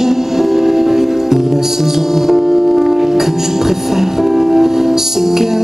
et la saison que je préfère, c'est que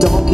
don't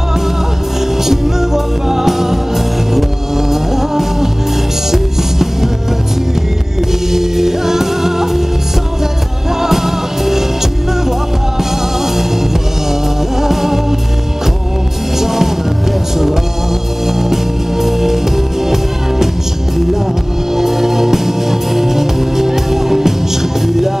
Je serai plus là.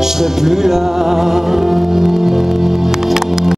Je serai plus là.